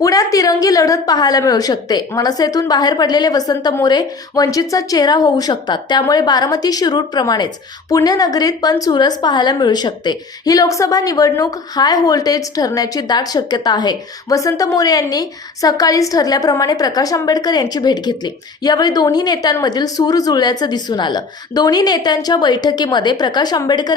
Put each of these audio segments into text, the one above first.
पुण्यात तिरंगी लढत पाहायला मिळू शकते. मनसेतून बाहेर पडलेले वसंत मोरे वंचितचा चेहरा होऊ शकतात. त्यामुळे बारामती शिरूर प्रमाणेच पुण्यनगरीत पण चुरस पाहायला मिळू शकते. ही लोकसभा निवडणूक हाय व्होल्टेज ठरण्याची दाट शक्यता आहे. वसंत मोरे यांनी सकाळीच ठरल्याप्रमाणे प्रकाश आंबेडकर यांची भेट घेतली. यावेळी दोन्ही नेत्यांमधील सूर जुळल्याचं दिसून आलं. दोन्ही नेत्यांच्या बैठकीमध्ये प्रकाश आंबेडकर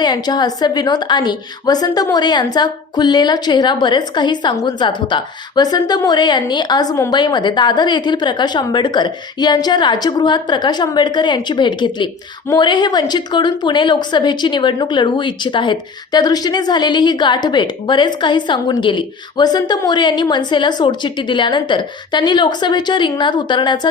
यांच्या हास्य विनोद आणि वसंत मोरे यांचा खुललेला चेहरा बरेच काही सांगून जात होता. वसंत मोरे यांनी आज मुंबईमध्ये दादर येथील प्रकाश आंबेडकर यांच्या राजगृहात प्रकाश आंबेडकर यांची भेट घेतली. मोरे हे वंचितकडून पुणे लोकसभेची निवडणूक लढवू इच्छित आहेत. त्या दृष्टीने झालेली ही गाठभेट बरेच काही सांगून गेली. वसंत मोरे यांनी मनसेला सोडचिठ्ठी दिल्यानंतर त्यांनी लोकसभेच्या रिंगणात उतरण्याचा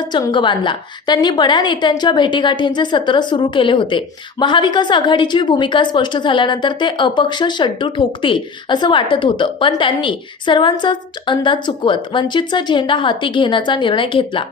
चंग बांधला. त्यांनी बड्या नेत्यांच्या भेटीगाठींचे सत्र सुरू केले होते. महाविकास आघाडीची भूमिका स्पष्ट झाल्यानंतर ते अपक्ष शड्डू ठोकतील असं वाटत होतं. पण त्यांनी सर्वांचाच अंदाज चुकवत वंचितचा झेंडा हाती घेण्याचा निर्णय घेतला.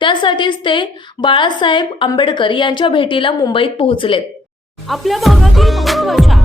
त्यासाठीच ते बाळासाहेब आंबेडकर यांच्या भेटीला मुंबईत पोहोचलेत. आपल्या भागातील महत्त्वाच्या